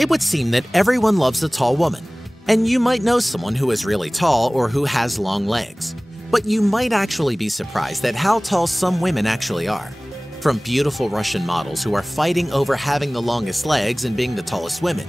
It would seem that everyone loves a tall woman, and you might know someone who is really tall or who has long legs. But you might actually be surprised at how tall some women actually are. From beautiful Russian models who are fighting over having the longest legs and being the tallest women,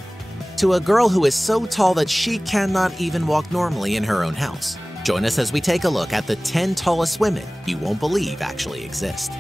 to a girl who is so tall that she cannot even walk normally in her own house. Join us as we take a look at the 10 tallest women you won't believe actually exist.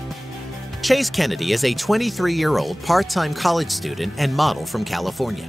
Chase Kennedy is a 23-year-old part-time college student and model from California.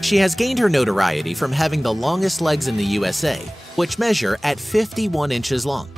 She has gained her notoriety from having the longest legs in the USA, which measure at 51 inches long.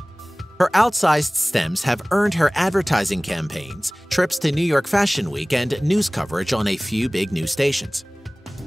Her outsized stems have earned her advertising campaigns, trips to New York Fashion Week, and news coverage on a few big news stations.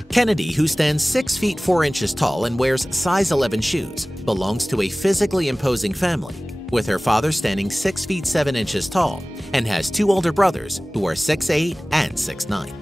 Kennedy, who stands 6 feet 4 inches tall and wears size 11 shoes, belongs to a physically imposing family, with her father standing 6 feet 7 inches tall and has two older brothers who are 6'8 and 6'9.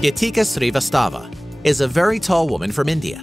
Gitika Srivastava is a very tall woman from India,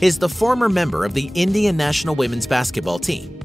is the former member of the Indian national women's basketball team.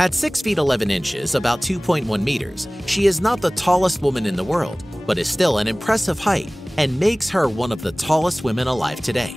At 6 feet 11 inches, about 2.1 meters, she is not the tallest woman in the world, but is still an impressive height and makes her one of the tallest women alive today.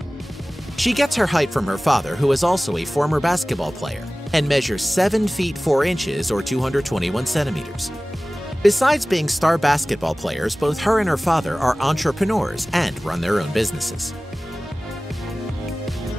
She gets her height from her father, who is also a former basketball player, and measures 7 feet 4 inches or 221 centimeters. Besides being star basketball players, both her and her father are entrepreneurs and run their own businesses.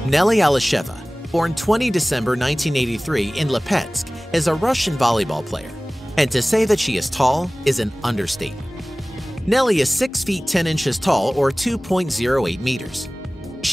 Nelly Alisheva, born 20 December 1983 in Lipetsk, is a Russian volleyball player, and to say that she is tall is an understatement. Nelly is 6 feet 10 inches tall or 2.08 meters.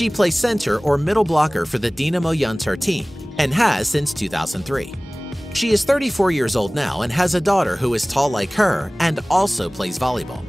She plays center or middle blocker for the Dinamo Yantar team and has since 2003. She is 34 years old now and has a daughter who is tall like her and also plays volleyball.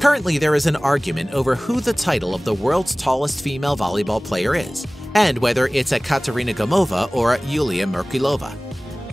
Currently, there is an argument over who the title of the world's tallest female volleyball player is, and whether it's Ekaterina Gamova or Yulia Merkulova.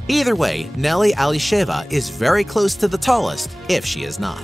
Either way, Nelly Alisheva is very close to the tallest, if she is not.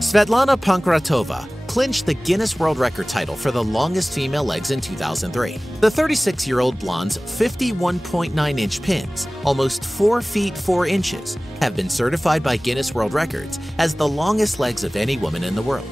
Svetlana Pankratova clinched the Guinness World Record title for the longest female legs in 2003. The 36-year-old blonde's 51.9-inch pins, almost 4 feet 4 inches, have been certified by Guinness World Records as the longest legs of any woman in the world.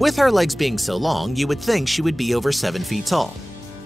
With her legs being so long, you would think she would be over 7 feet tall.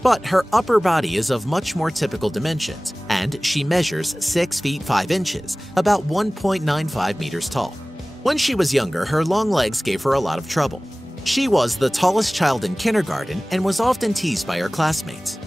But her upper body is of much more typical dimensions, and she measures 6 feet 5 inches, about 1.95 meters tall. When she was younger, her long legs gave her a lot of trouble. She was the tallest child in kindergarten and was often teased by her classmates.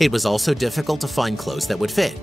It was also difficult to find clothes that would fit.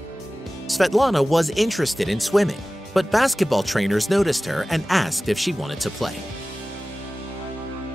Svetlana was interested in swimming, but basketball trainers noticed her and asked if she wanted to play.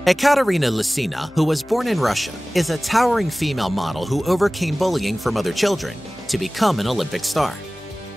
Ekaterina Lisina, who was born in Russia, is a towering female model who overcame bullying from other children to become an Olympic star.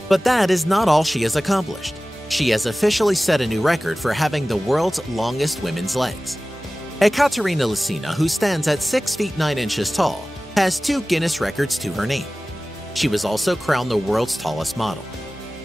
But that is not all she has accomplished. She has officially set a new record for having the world's longest women's legs. Ekaterina Lisina, who stands at 6 feet 9 inches tall, has two Guinness records to her name. She was also crowned the world's tallest model.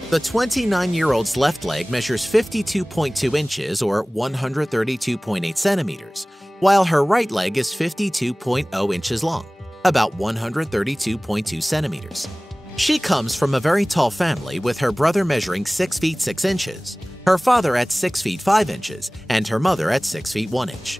The 29-year-old's left leg measures 52.2 inches or 132.8 centimeters, while her right leg is 52.0 inches long, about 132.2 centimeters. She comes from a very tall family with her brother measuring 6 feet 6 inches, her father at 6 feet 5 inches, and her mother at 6 feet 1 inch.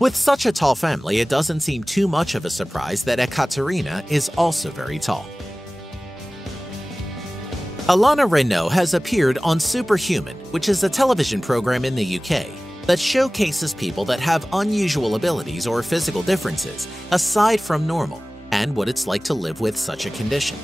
With such a tall family, it doesn't seem too much of a surprise that Ekaterina is also very tall. Alana Renault has appeared on Superhuman, which is a television program in the UK that showcases people that have unusual abilities or physical differences aside from normal and what it's like to live with such a condition.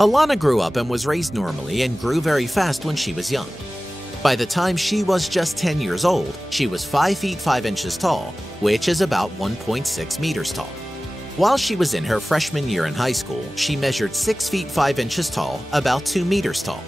Alana grew up and was raised normally and grew very fast when she was young. By the time she was just 10 years old, she was 5 feet 5 inches tall, which is about 1.6 meters tall. While she was in her freshman year in high school, she measured 6 feet 5 inches tall, about 2 meters tall.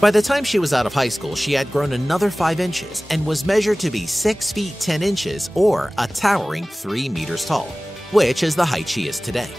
By the time she was out of high school, she had grown another 5 inches and was measured to be 6 feet 10 inches or a towering 3 meters tall, which is the height she is today.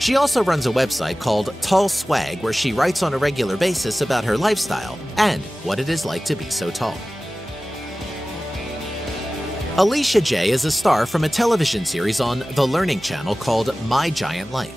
She also runs a website called Tall Swag where she writes on a regular basis about her lifestyle and what it is like to be so tall. Alicia Jay is a star from a television series on the Learning Channel called My Giant Life,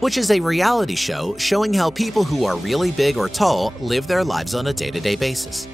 which is a reality show showing how people who are really big or tall live their lives on a day-to-day basis.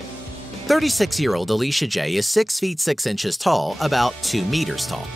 36-year-old Alicia Jay is 6 feet 6 inches tall, about 2 meters tall.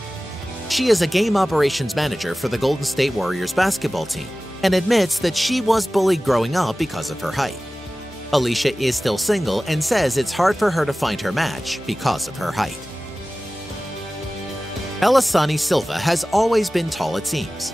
She is a game operations manager for the Golden State Warriors basketball team and admits that she was bullied growing up because of her height. Alicia is still single and says it's hard for her to find her match because of her height. Elisany Silva has always been tall it seems.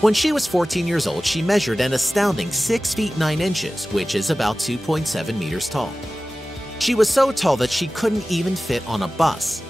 When she was 14 years old, she measured an astounding 6 feet 9 inches, which is about 2.7 meters tall. She was so tall that she couldn't even fit on a bus.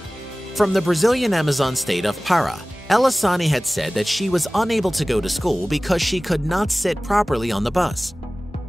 From the Brazilian Amazon state of Para, Elisany had said that she was unable to go to school because she could not sit properly on the bus.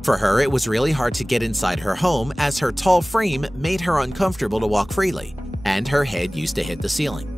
For her, it was really hard to get inside her home as her tall frame made her uncomfortable to walk freely, and her head used to hit the ceiling.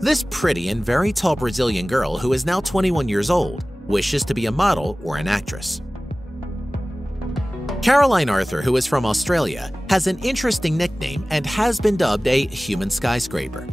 This pretty and very tall Brazilian girl, who is now 21 years old, wishes to be a model or an actress. Caroline Arthur, who is from Australia, has an interesting nickname and has been dubbed a human skyscraper.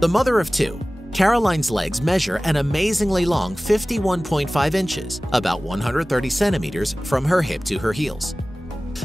The mother of two, Caroline's legs measure an amazingly long 51.5 inches, about 130 centimeters from her hip to her heels.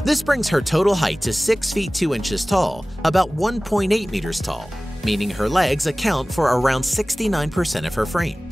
This brings her total height to 6 feet 2 inches tall, about 1.8 meters tall, meaning her legs account for around 69% of her frame.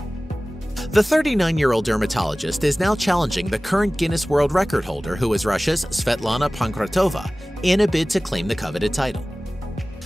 The 39-year-old dermatologist is now challenging the current Guinness World Record holder who is Russia's Svetlana Pankratova in a bid to claim the coveted title.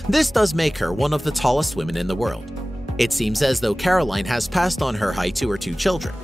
This does make her one of the tallest women in the world. It seems as though Caroline has passed on her height to her two children.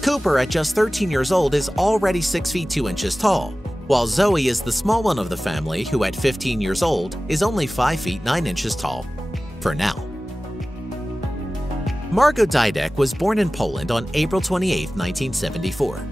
Cooper, at just 13 years old, is already 6 feet 2 inches tall, while Zoe is the small one of the family who at 15 years old is only 5 feet 9 inches tall for now. Margo Dydek was born in Poland on April 28, 1974.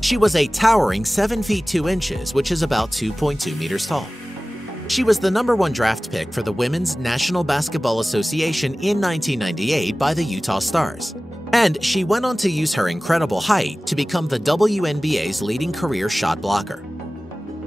She was a towering 7 feet 2 inches, which is about 2.2 meters tall. She was the number one draft pick for the Women's National Basketball Association in 1998 by the Utah Starzz. And she went on to use her incredible height to become the WNBA's leading career shot blocker.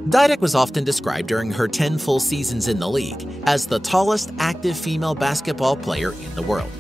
Dydek was often described during her 10 full seasons in the league as the tallest active female basketball player in the world.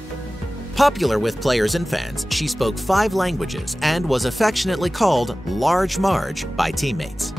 Popular with players and fans, she spoke five languages and was affectionately called Large Marge by teammates.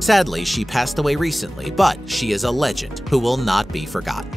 Sadly, she passed away recently, but she is a legend who will not be forgotten.